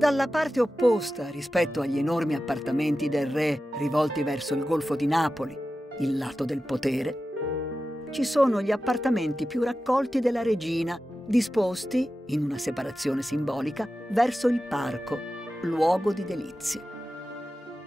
Dalla parte opposta rispetto agli enormi appartamenti del re rivolti verso il Golfo di Napoli, il lato del potere, ci sono gli appartamenti più raccolti della regina, disposti, in una separazione simbolica, verso il parco, luogo di delizie.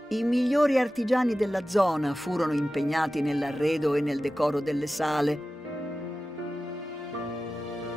I migliori artigiani della zona furono impegnati nell'arredo e nel decoro delle sale,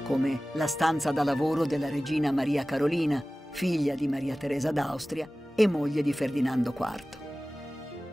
come la stanza da lavoro della regina Maria Carolina, figlia di Maria Teresa d'Austria e moglie di Ferdinando IV.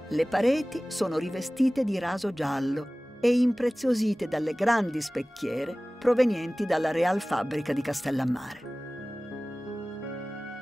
Le pareti sono rivestite di raso giallo e impreziosite dalle grandi specchiere provenienti dalla Real Fabbrica di Castellammare.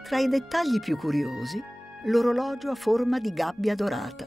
Tra i dettagli più curiosi, l'orologio a forma di gabbia dorata,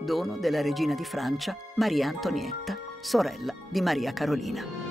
dono della regina di Francia Maria Antonietta, sorella di Maria Carolina.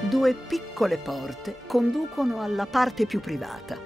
Due piccole porte conducono alla parte più privata,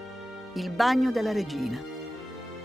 il bagno della regina.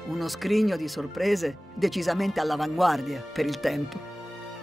Uno scrigno di sorprese decisamente all'avanguardia per il tempo.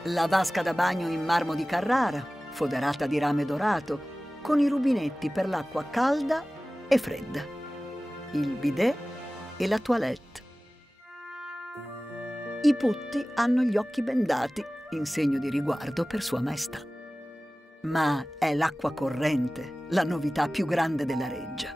La vasca da bagno in marmo di Carrara, foderata di rame dorato, con i rubinetti per l'acqua calda e fredda. Il bidet e la toilette. I putti hanno gli occhi bendati, in segno di riguardo per Sua Maestà ma è l'acqua corrente la novità più grande della reggia.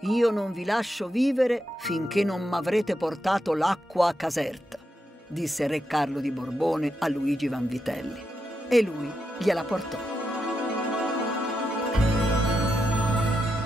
Io non vi lascio vivere finché non m'avrete portato l'acqua a Caserta, disse re Carlo di Borbone a Luigi Vanvitelli. E lui gliela portò.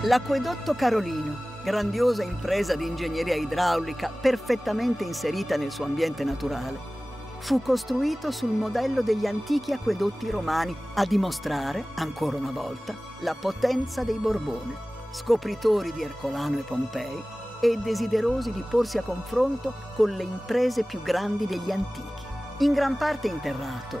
L'acquedotto Carolino, grandiosa impresa di ingegneria idraulica perfettamente inserita nel suo ambiente naturale, fu costruito sul modello degli antichi acquedotti romani a dimostrare, ancora una volta, la potenza dei Borbone, scopritori di Ercolano e Pompei e desiderosi di porsi a confronto con le imprese più grandi degli antichi. In gran parte interrato,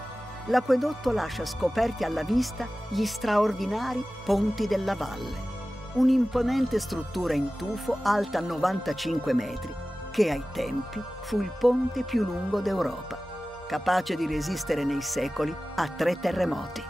l'acquedotto lascia scoperti alla vista gli straordinari ponti della valle, un'imponente struttura in tufo alta 95 metri, che ai tempi fu il ponte più lungo d'Europa capace di resistere nei secoli a tre terremoti.